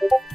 you